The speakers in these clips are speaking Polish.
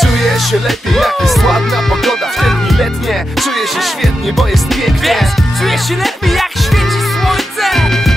Czuję się lepiej, jak jest ładna pogoda w te dni letnie. Czuję się świetnie, bo jest pięknie. Czuję się lepiej, jak świeci słońce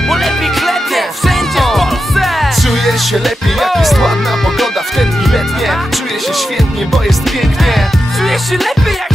Bo lepiej klepie wszędzie w Polsce. Czuję się lepiej, jak jest ładna pogoda w te dni letnie. Czuję się świetnie, bo jest pięknie. Czuję się lepiej, jak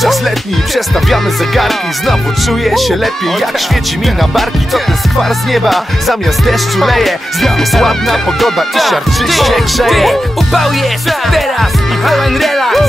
Czas letni, przestawiamy zegarki. Znowu czuję się lepiej, jak świeci mi na barki. To ten skwar z nieba, zamiast deszczu leje. Znów jest ładna pogoda i siarczyście grzeje. upał jest teraz i pełen relaks.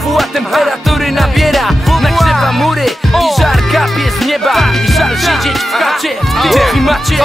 WWA temperatury nabiera Nagrzewa mury i żar kapie z nieba I żal siedzieć w chacie. W tym klimacie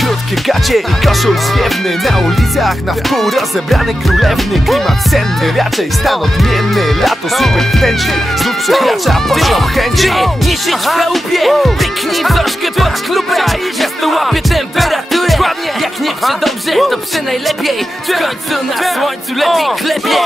Krótkie gacie i koszul zwiewny. Na ulicach na wpół rozebrany królewny. Klimat senny, raczej stan odmienny. Lato super chęci, znów przekracza poziom chęci. Siedź w chałupie Pyknij troszkę pod klubem Miasto łapie temperaturę. Jak nie chce dobrze, to przynajlepiej W końcu na słońcu lepiej klepie.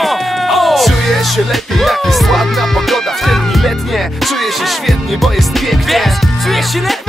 Czuję się lepiej, jak jest ładna pogoda w letnie. Czuję się świetnie, bo jest pięknie. Wiesz, czuję się lepiej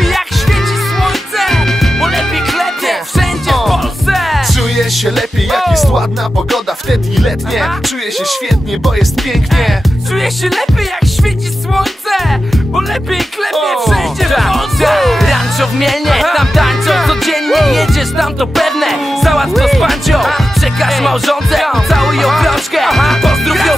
się lepiej, jak jest ładna pogoda w te dni letnie Czuję się świetnie, bo jest pięknie. Czuję się lepiej jak świeci słońce Bo lepiej klepie wszędzie w tak, Polsce Rancho w Mielnie, tam tańczą codziennie Jedziesz tam to pewne, załatw to z pancią Przekaż małżonce, całuj ją w rączkę. Pozdrów ją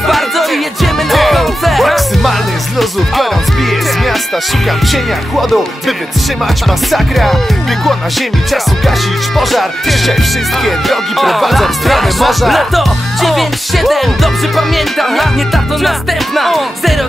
miasta Szukam cienia, chłodu, by wytrzymać masakra Piekło na ziemi, czasu gasić pożar Dzisiaj wszystkie drogi prowadzą w stronę morza Lato 9-7, dobrze pamiętam Jak nie ta to następna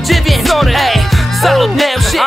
09, ej Zaludniają się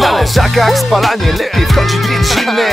Na leżakach spalanie lepiej wchodzi drill zimny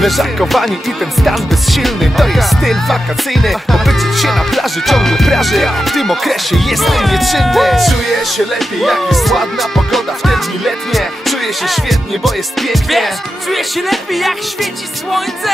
Leżakowanie i ten stan bezsilny To jest styl wakacyjny. Obyczyć się na plaży ciągle praży W tym okresie jestem nieczynny Czuję się lepiej jak jest ładna pogoda w te dni letnie. Czuję się świetnie, bo jest pięknie. Wiesz, czuję się lepiej jak świeci słońce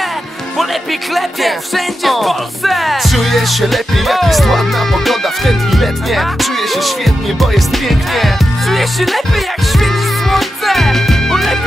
Bo lepiej klepie wszędzie w. Polsce. Czuję się lepiej jak jest ładna pogoda w te dni letnie. Czuję się świetnie, bo jest pięknie. Czuję się lepiej jak świeci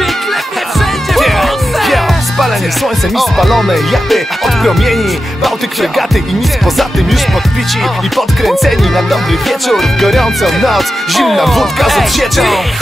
klepie wszędzie w Polsce Yeah, spalenie słońcem i spalone japy od promieni Bałtyk, fregaty i nic poza tym już podpici I podkręceni na dobry wieczór W gorącą noc, zimna wódka z odsieczą.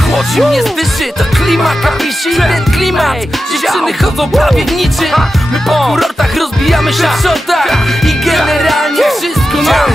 Chłodzi mnie zdyszy, to klimat kapiszy i ten klimat. Dziewczyny chodzą prawie niczym My po kurortach rozbijamy się w shortach I generalnie wszystko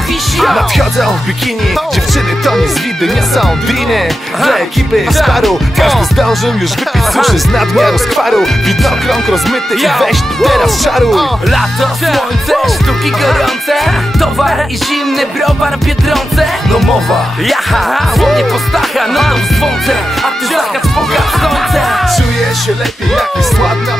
wisi Nadchodzą w bikini, dziewczyny to nie z widy, niosą driny Dla ekipy z paru, każdy zdążył już wypić suszy z nadmiaru skwaru. Widnokrąg rozmyty i weź teraz szaruj Lato, słońce, sztuki gorące Towar i zimny browar w Biedronce. No mowa, jaha, słownie postacha No to dzwonce, a ty zakaz pokaż słońce Czuję się lepiej jak jest ładna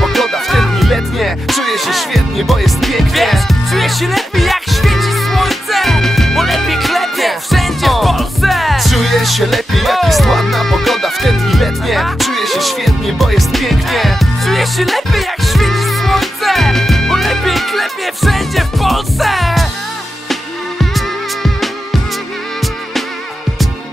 pogoda w dni letnie. Czuję się świetnie, bo jest pięknie. Wiesz, czuję się lepiej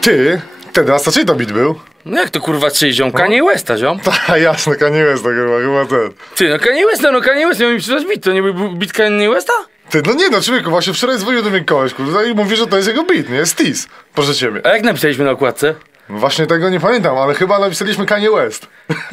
Ty, teraz to czyj to bit był? No jak to kurwa czyj ziom? Kanye Westa ziom? A jasne, Kanye West, to chyba, chyba ten. Ty no Kanye Westa, no Kanye West miał mi przydać bit, to nie był bit Kanye Westa? Ty, no nie no, człowieku, właśnie wczoraj dzwonił do mnie koleś, kurde, i mówi, że to jest jego beat, nie? Stis, proszę ciebie. A jak napisaliśmy na okładce? Właśnie tego nie pamiętam, ale chyba napisaliśmy Kanye West.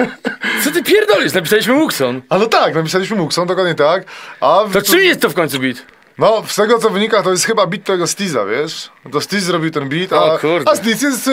Co ty pierdolisz? Napisaliśmy Muxon. A no tak, napisaliśmy Muxon, dokładnie tak. A w, To czym jest to w końcu bit? No, z tego co wynika, to jest chyba beat tego Stiza, wiesz? To Stiz zrobił ten beat, a, O kurde. a Stiz jest, e,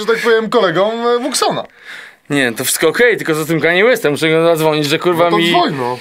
że tak powiem, kolegą e, Muxona. Nie, to wszystko okej, tylko za tym Kanye Westem muszę go zadzwonić, że kurwa No to mi... dzwoń, no.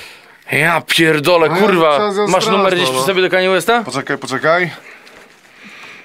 Ja pierdolę, No ja kurwa. za Masz numer gdzieś no. przy sobie do Kanye Westa? Poczekaj, poczekaj.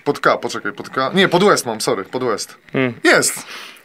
Pod K, poczekaj, pod K. Nie, pod West mam, sorry, pod West. Hmm. Jest.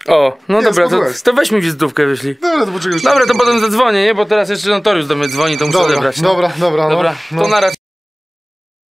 O, no Jest, dobra, to, to weź mi wizytówkę, wyślij. Dobra, to poczekaj. Dobra, to potem zadzwonię, nie? Bo teraz jeszcze Notoriusz do mnie dzwoni, to muszę Dobra, odebrać. no. dobra, dobra, no. Dobra, no. to na razie.